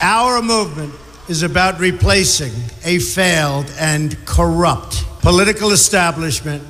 Our movement is about replacing a failed and corrupt political establishment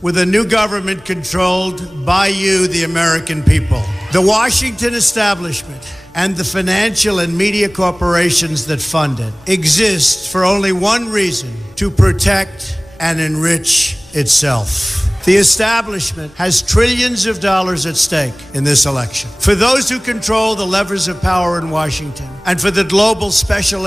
with a new government controlled by you, the American people. The Washington establishment and the financial and media corporations that fund it exist for only one reason to protect and enrich itself. The establishment has trillions of dollars at stake in this election. For those who control the levers of power in Washington and for the global special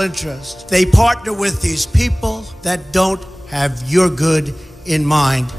interest, they partner with these people that don't have your good in mind.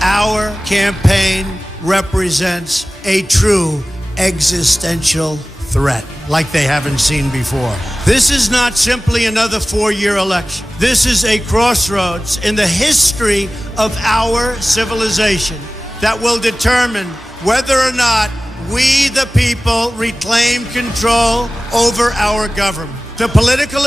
Our campaign represents a true existential threat like they haven't seen before. This is not simply another four year election. This is a crossroads in the history of our civilization that will determine whether or not we, the people, reclaim control over our government. The political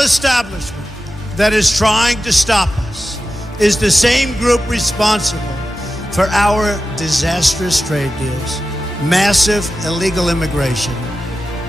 establishment that is trying to stop us is the same group responsible for our disastrous trade deals, massive illegal immigration,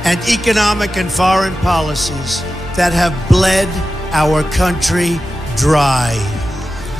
and economic and foreign policies that have bled our country dry.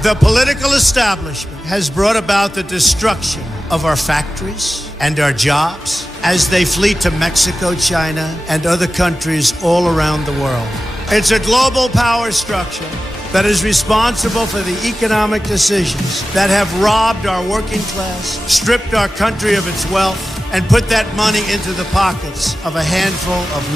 The political establishment has brought about the destruction of our factories and our jobs as they flee to Mexico, China, and other countries all around the world. It's a global power structure that is responsible for the economic decisions that have robbed our working class, stripped our country of its wealth, and put that money into the pockets of a handful of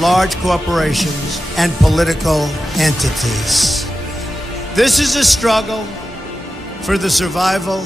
large corporations and political entities. This is a struggle for the survival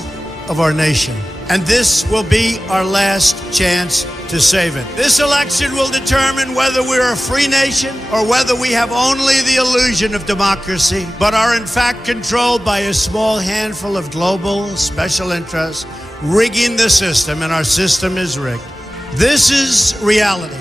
of our nation. And this will be our last chance to save it. This election will determine whether we're a free nation or whether we have only the illusion of democracy, but are in fact controlled by a small handful of global special interests rigging the system, and our system is rigged. This is reality.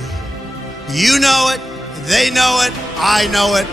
You know it, they know it, I know it,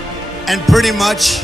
and pretty much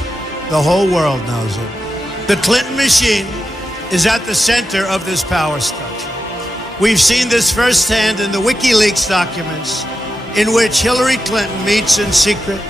the whole world knows it. The Clinton machine is at the center of this power structure. We've seen this firsthand in the WikiLeaks documents, in which Hillary Clinton meets in secret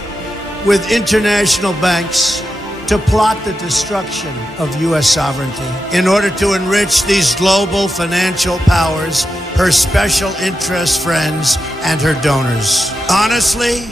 with international banks to plot the destruction of U.S. sovereignty in order to enrich these global financial powers, her special interest friends, and her donors. Honestly,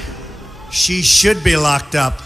she should be locked up.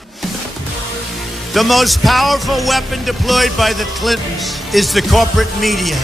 The most powerful weapon deployed by the Clintons is the corporate media,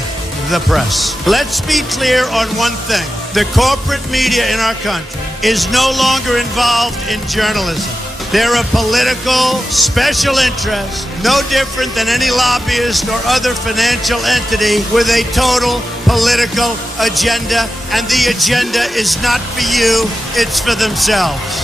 the press. Let's be clear on one thing the corporate media in our country is no longer involved in journalism. They're a political special interest, no different than any lobbyist or other financial entity with a total political agenda, and the agenda is not for you, it's for themselves.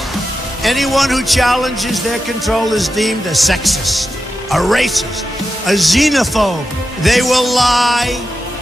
Anyone who challenges their control is deemed a sexist, a racist, a xenophobe. They will lie,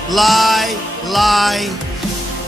lie, lie,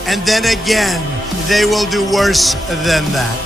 and then again, they will do worse than that.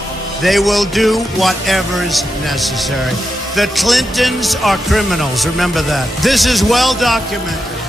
They will do whatever is necessary. The Clintons are criminals, remember that. This is well documented.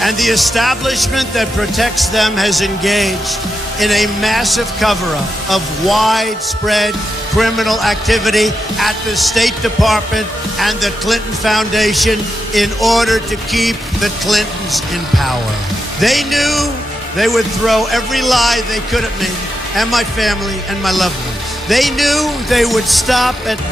And the establishment that protects them has engaged in a massive cover up of widespread criminal activity at the State Department and the Clinton Foundation in order to keep the Clintons in power. They knew they would throw every lie they could at me and my family and my loved ones. They knew they would stop at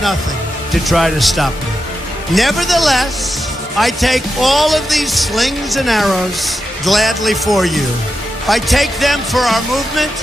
nothing to try to stop me. Nevertheless, I take all of these slings and arrows gladly for you. I take them for our movement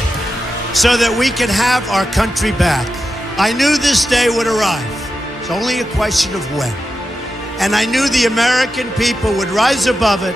so that we can have our country back. I knew this day would arrive. It's only a question of when. And I knew the American people would rise above it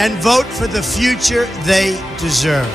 and vote for the future they deserve.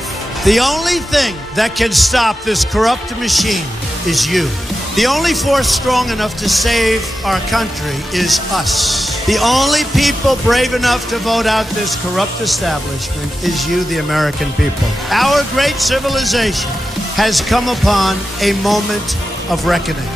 The only thing that can stop this corrupt machine is you. The only force strong enough to save our country is us. The only people brave enough to vote out this corrupt establishment is you, the American people. Our great civilization has come upon a moment of reckoning.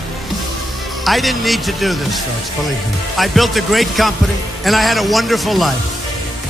I didn't need to do this, folks, believe me. I built a great company and I had a wonderful life.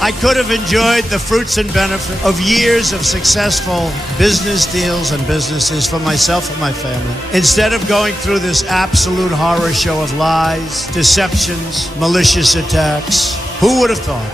I could have enjoyed the fruits and benefit of years of successful business deals and businesses for myself and my family. Instead of going through this absolute horror show of lies, deceptions, malicious attacks, who would have thought?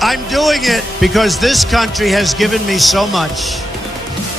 I'm doing it because this country has given me so much,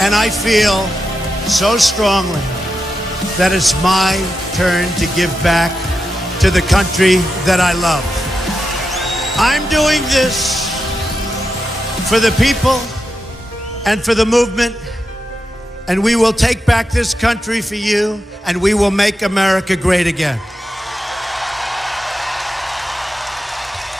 and I feel so strongly that it's my turn to give back to the country that I love. I'm doing this for the people and for the movement, and we will take back this country for you, and we will make America great again.